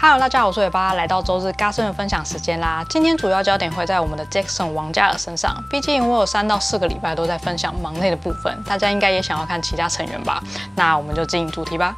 Hello，大家好，我是尾巴，来到周日 g a s o n 的分享时间啦。今天主要焦点会在我们的 Jackson 王嘉尔身上，毕竟我有三到四个礼拜都在分享忙内的部分，大家应该也想要看其他成员吧？那我们就进入主题吧。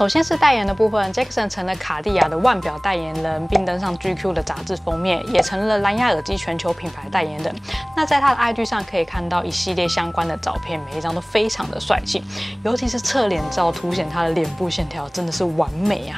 首先是代言的部分，Jackson 成了卡地亚的腕表代言人，并登上 GQ 的杂志封面，也成了蓝牙耳机全球品牌代言人。那在他的 IG 上可以看到一系列相关的照片，每一张都非常的帅气，尤其是侧脸照，凸显他的脸部线条真的是完美啊！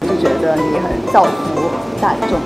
就觉得你很造福大众，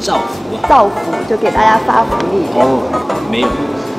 造福啊！造福就给大家发福利。哦，没有，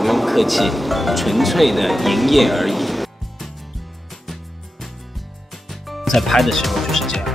不用客气，纯粹的营业而已。在拍的时候就是这样，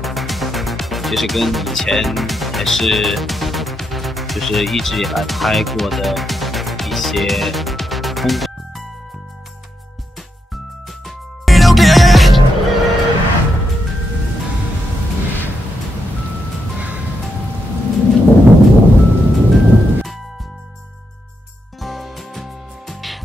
其实跟以前还是就是一直以来拍过的一些风格。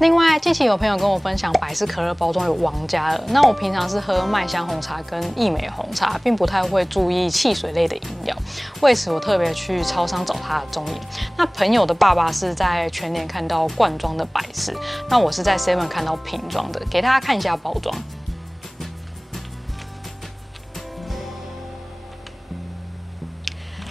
另外，近期有朋友跟我分享百事可乐包装有王嘉尔，那我平常是喝麦香红茶跟益美红茶，并不太会注意汽水类的饮料，为此我特别去超商找他的踪影。那朋友的爸爸是在全年看到罐装的百事，那我是在 Seven 看到瓶装的，给大家看一下包装。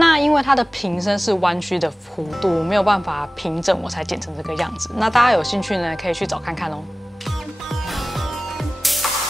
那因为它的瓶身是弯曲的弧度，没有办法平整，我才剪成这个样子。那大家有兴趣呢，可以去找看看哦。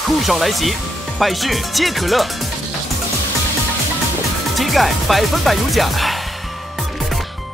酷爽来袭，百事皆可乐，秸秆百分百有奖。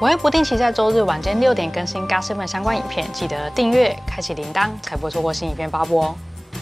我会不定期在周日晚间六点更新 Gossip 相关影片，记得订阅、开启铃铛，才不会错过新影片发布哦。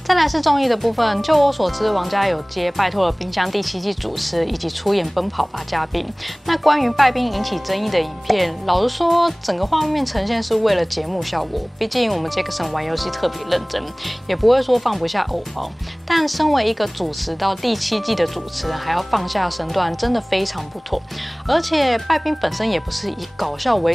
再来是综艺的部分，就我所知，王嘉有接拜托了《冰箱》第七季主持，以及出演《奔跑吧》嘉宾。那关于拜宾引起争议的影片，老实说，整个画面呈现是为了节目效果。毕竟我们杰克森玩游戏特别认真，也不会说放不下偶包。但身为一个主持到第七季的主持人，还要放下身段，真的非常不妥。而且拜宾本身也不是以搞笑为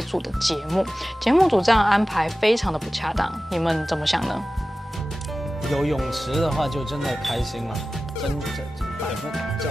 主的节目，节目组这样安排非常的不恰当。你们怎么想呢？有泳池的话，就真的开心了，真这百分这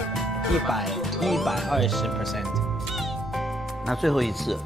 一百一百二十 percent。那最后一次，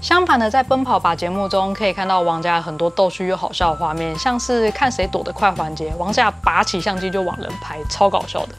相反的，在奔跑吧节目中，可以看到王嘉很多逗趣又好笑的画面，像是看谁躲得快环节，王嘉拔起相机就往人拍，超搞笑的。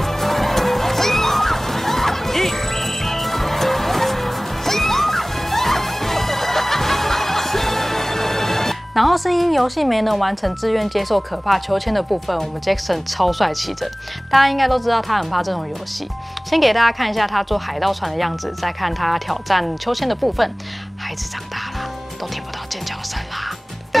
然后是因游戏没能完成自愿接受可怕秋千的部分，我们 Jackson 超帅气的，大家应该都知道他很怕这种游戏。先给大家看一下他坐海盗船的样子，再看他挑战秋千的部分。孩子长大了，都听不到尖叫声啦。我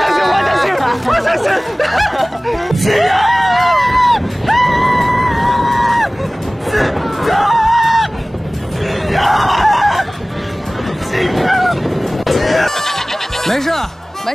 相信，我相信，我相信，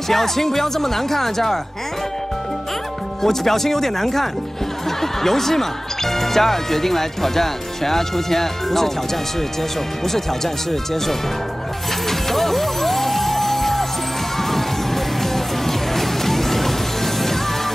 事，没事，表情不要这么难看啊，嘉尔。我表情有点难看，游戏嘛。嘉尔决定来挑战悬崖秋千，不是挑战是接受，不是挑战是接受。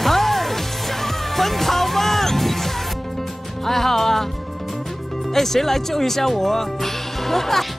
哎，奔跑吧！还好啊。哎，谁来救一下我？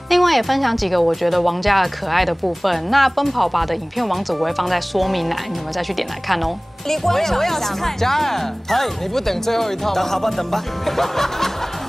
另外也分享几个我觉得王嘉尔可爱的部分。那奔跑吧的影片网址我会放在说明栏，你们再去点来看哦。李光，我也要去看。嘉尔，嗨，你不等最后一套？等好吧，等吧。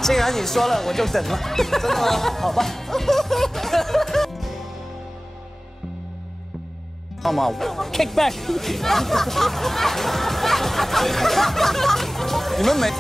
既然你说了，我就等了。真的吗？好吧。好吗？Kick back。你们没。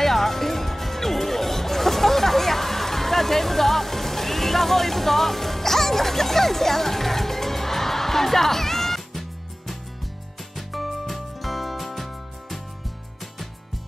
白眼儿，哎呀，向前一步走，向后一步走。哎，你们向前了，放下。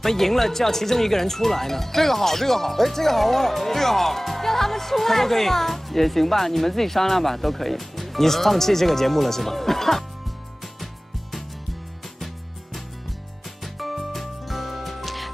我们赢了，叫其中一个人出来呢。这个好，这个好，哎，这个好啊，这个好。叫他们出来可不可以？也行吧，你们自己商量吧，都可以。你是放弃这个节目了是吧？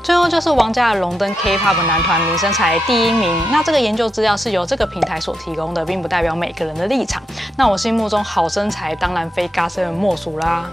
最后就是王家的龙登 K-pop 男团名身材第一名。那这个研究资料是由这个平台所提供的，并不代表每个人的立场。那我心目中好身材当然非 GOT7 莫属啦。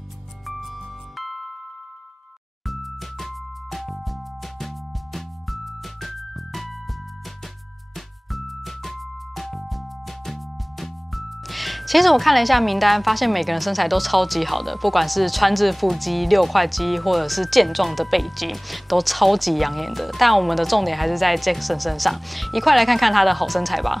其实我看了一下名单，发现每个人身材都超级好的，不管是川字腹肌、六块肌，或者是健壮的背肌，都超级养眼的。但我们的重点还是在 Jackson 身上，一块来看看他的好身材吧。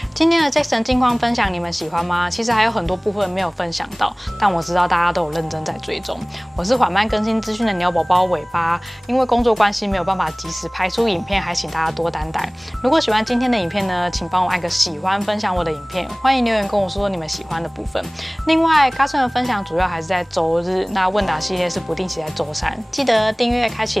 今天的 Jackson 近况分享，你们喜欢吗？其实还有很多部分没有分享到，但我知道大家都有认真在追踪。我是缓慢更新资讯的鸟宝宝尾巴，因为工作关系没有办法及时拍出影片，还请大家多担待。如果喜欢今天的影片呢，请帮我按个喜欢，分享我的影片，欢迎留言跟我说说你们喜欢的部分。另外，嘎顺的分享主要还是在周日，那问答系列是不定期在周三，记得订阅、开启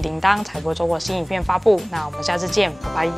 铃铛，才不会错过新影片发布。那我们下次见，拜拜。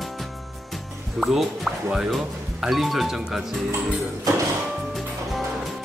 구독좋아요 알림설정까지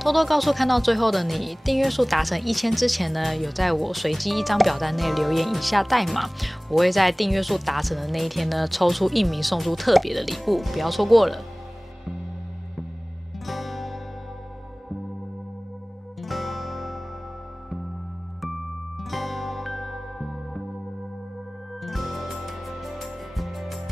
偷偷告诉看到最后的你，订阅数达成一千之前呢，有在我随机一张表单内留言以下代码，我会在订阅数达成的那一天呢，抽出一名送出特别的礼物，不要错过了。